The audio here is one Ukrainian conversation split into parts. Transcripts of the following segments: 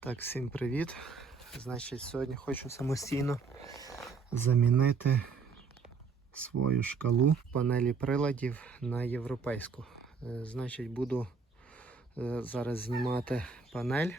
Так, всім привіт. Значить, сьогодні хочу самостійно замінити свою шкалу панелі приладів на європейську. Е, Значить, буду е, зараз знімати панель.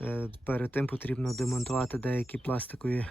Е, Перед тим потрібно демонтувати деякі пластикові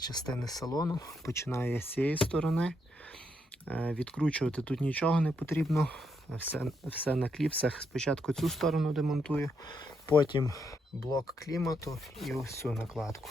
частини салону. Починаю я з цієї сторони. Відкручувати тут нічого не потрібно. Все, все на кліпсах. Спочатку цю сторону демонтую, потім блок клімату і ось цю накладку.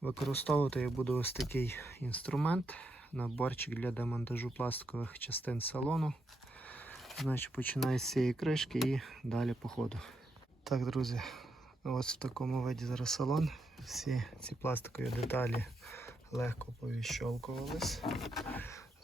Використовувати я буду ось такий інструмент, наборчик для демонтажу пластикових частин салону. Значить, починаю з цієї кришки і далі по ходу. Так, друзі, ось в такому виді зараз салон. Всі ці пластикові деталі легко повіщолкувались.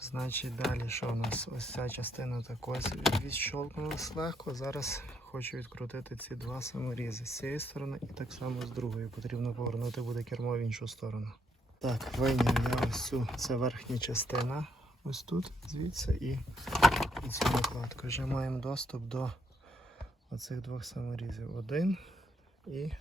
Значить, далі що у нас? Ось ця частина також відщолкнулась легко. Зараз хочу відкрутити ці два саморізи з цієї сторони і так само з другої. Потрібно повернути буде кермо в іншу сторону. Так, вийняв я ось цю, це верхня частина. Ось тут, звідси і, і цю накладку. Вже маємо доступ до оцих двох саморізів. Один і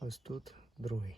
ось тут другий.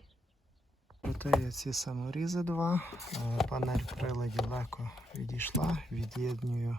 Крутаю ці саморізи два. Е, Панель приладів легко відійшла, від'єднюю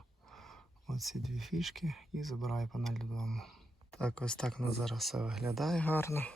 оці дві фішки і забираю панель додому. Так, ось так воно зараз все виглядає гарно.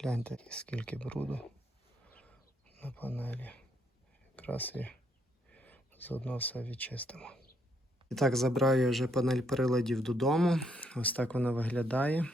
Гляньте, скільки бруду на панелі. Якраз і заодно все відчистимо. І так, забрав я вже панель приладів додому. Ось так вона виглядає.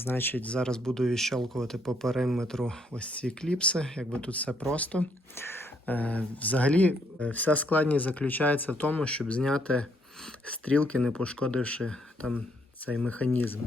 Значить, зараз буду відщолкувати по периметру ось ці кліпси, якби тут все просто. Е, взагалі, е, вся складність заключається в тому, щоб зняти стрілки, не пошкодивши там цей механізм.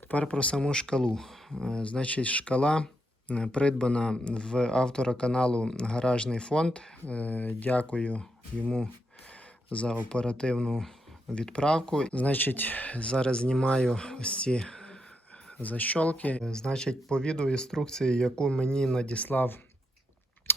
Тепер про саму шкалу. Е, значить, шкала придбана в автора каналу Гаражний фонд. Дякую йому за оперативну відправку. Значить, зараз знімаю ось ці защолки. Значить, по відеоінструкції, яку мені надіслав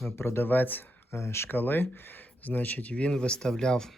е, продавець е, шкали, значить, він виставляв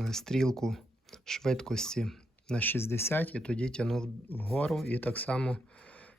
е, стрілку швидкості на 60 і тоді тягнув вгору. І так само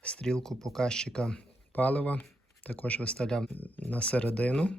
стрілку показчика палива також виставляв на середину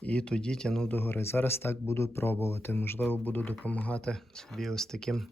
і тоді тягнув догори. Зараз так буду пробувати. Можливо, буду допомагати собі ось таким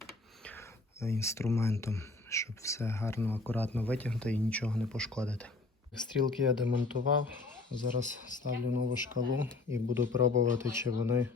інструментом, щоб все гарно, акуратно витягнути і нічого не пошкодити. Стрілки я демонтував. Зараз ставлю нову шкалу і буду пробувати, чи вони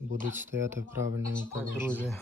будуть стояти в правильному положенні. Друзі, е,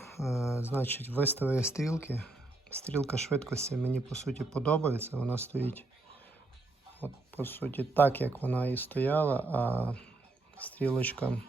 значить, виставив я стрілки. Стрілка швидкості мені по суті подобається. Вона стоїть От, по суті, так як вона і стояла, а стрілочка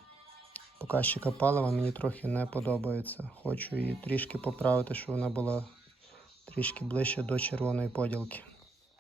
показчика палива мені трохи не подобається. Хочу її трішки поправити, щоб вона була трішки ближче до червоної поділки.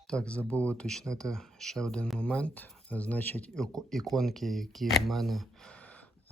Так, забув уточнити ще один момент. Значить, іконки, які в мене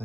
е,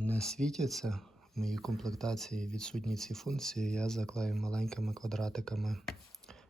не світяться, в моїй комплектації відсутні ці функції, я заклею маленькими квадратиками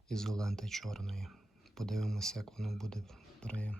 ізоленти чорної. Подивимося, як воно буде при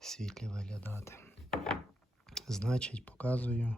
світлі виглядати. Значить, показую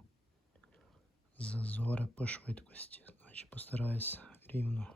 зазори по швидкості. Значить, постараюсь рівно.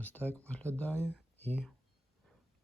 Ось так виглядає. І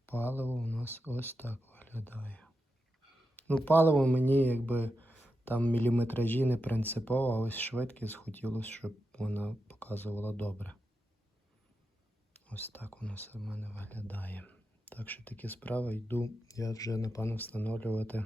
паливо у нас ось так виглядає. Ну, паливо мені якби там міліметражі не принципово, а ось швидкість хотілося, щоб вона показувала добре. Ось так воно все в мене виглядає. Так що такі справи йду. Я вже напевно встановлювати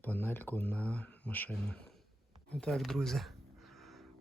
панельку на машину. І так, друзі,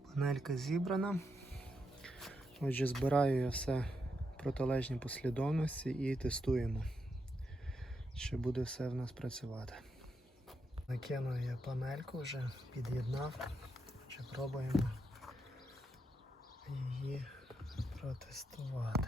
панелька зібрана. Отже, збираю я все в протилежній послідовності і тестуємо, чи буде все в нас працювати. Накинув я панельку вже, під'єднав, чи пробуємо її протестувати.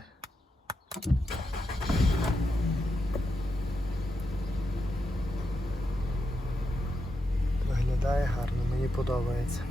Виглядає гарно, мені подобається.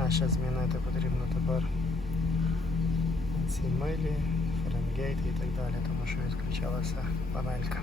А ще змінити потрібно тепер ці милі, фаренгейт і так далі, тому що відключалася панелька.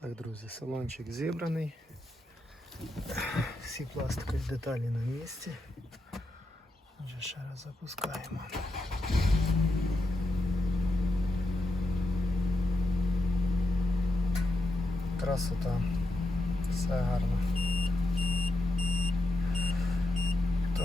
Так, друзі, салончик зібраний. Всі пластикові деталі на місці. Отже, ще раз запускаємо. Красота. Все гарно.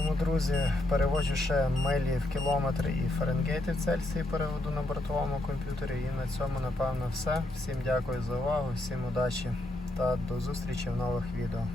Тому, друзі, переводжу ще милі в кілометри і Фаренгейти в Цельсії переведу на бортовому комп'ютері. І на цьому, напевно, все. Всім дякую за увагу, всім удачі та до зустрічі в нових відео.